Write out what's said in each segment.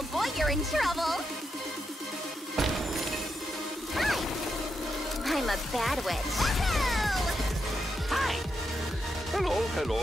Double kill, double kill, boy, you're in trouble. Hi. I'm a bad witch. Woohoo! Hi. Hello, hello.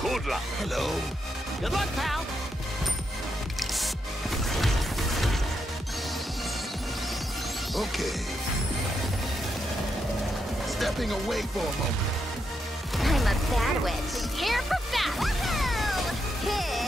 Good luck. Hello. Good luck, pal. Okay. Stepping away for a moment. I'm a bad witch. Here for fast. Woohoo! It's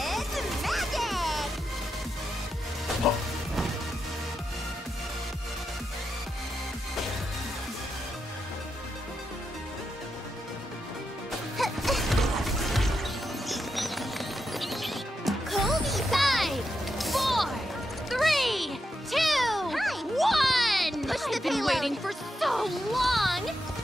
I've been waiting for so long.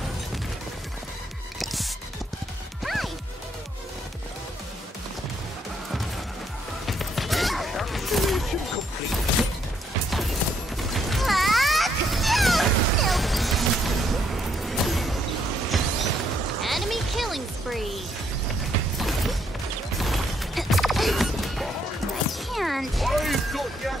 Can't. I've got.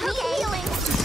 Need healing.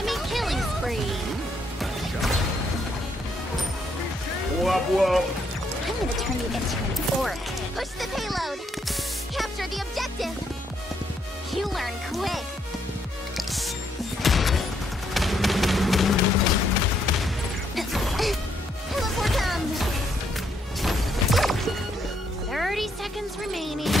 Seconds remaining.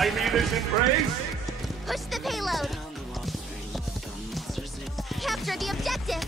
I mean this in. Push the payload. Capture the objective.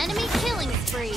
Enemy killing spree.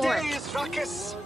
Mysterious orc. ruckus!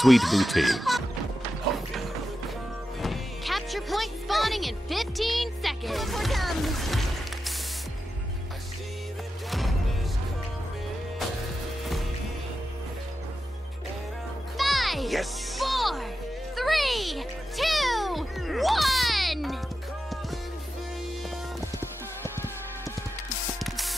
Sweet booty.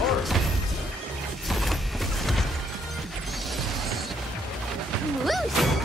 hard. Loose!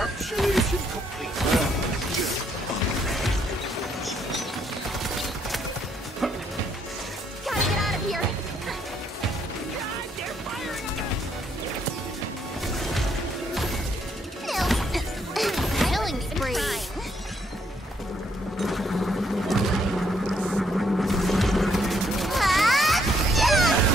Actually, Encapsulation complete.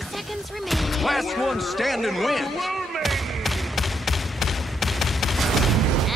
30 seconds remaining. Last one standing wins.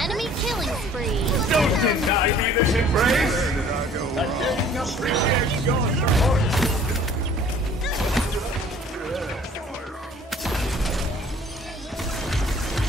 Enemy killing spree. Don't deny me this embrace. I didn't appreciate your support.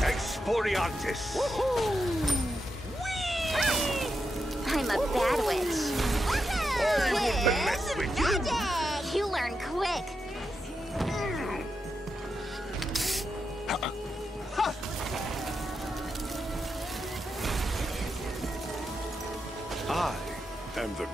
Exporiantis. I'm a bad witch. Woo-hoo! You learn quick.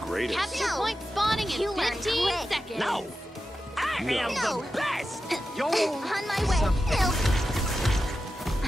Greatest. Capture point spawning in You learn 15 quick. seconds. No! I am No. the best! Yo! On my way. No.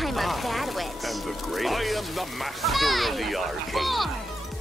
I'm a ah. bad witch. And the greatest. I am the master Five, of the arcade. four,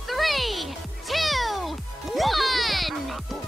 three, two, one.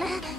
何？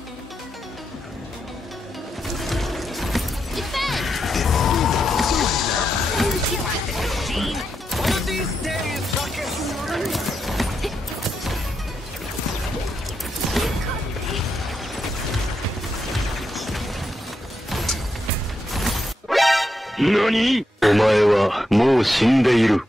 お前はもう死んでいる。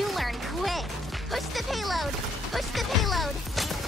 You learn quick. Push the payload. Push the payload.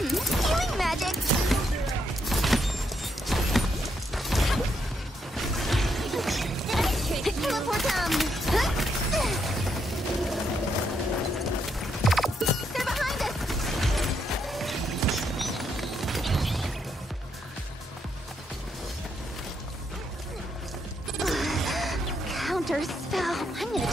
Hmm, healing magic. Teleport them.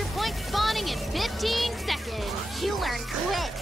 Capture point spawning in 15 seconds. You learn quick.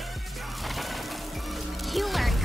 You learn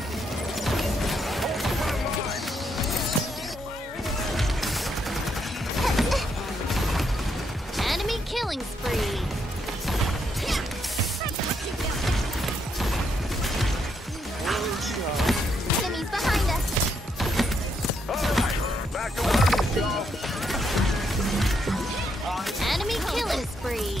spree.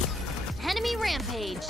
Enemy rampage.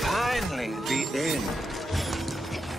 Finally, the end.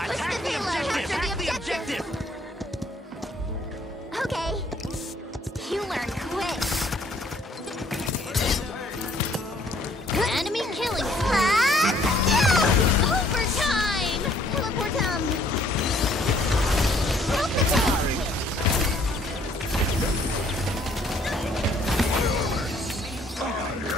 Attack the payload, objective! Attack the objective!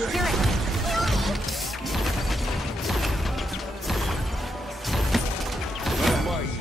No, no.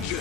Use your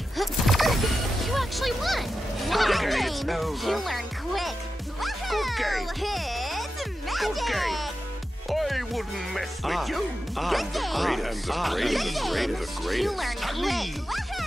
You actually won. What Okay, game? it's over. You learn quick. Okay. Woohoo! It's magic. Okay. I wouldn't mess with Ah, you. ah, Good game. ah, and the ah, greatest. Good game. Great as the greatest. You learn quick. Woohoo!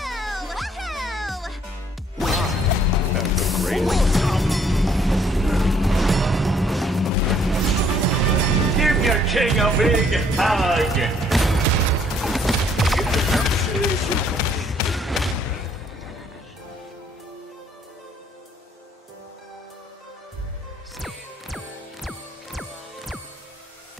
And the greatest. Give your king a big hug.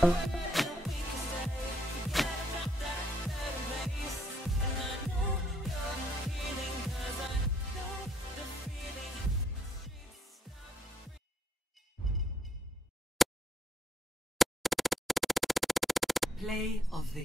Play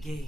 game.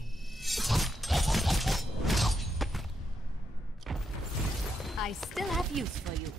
I still have use for you.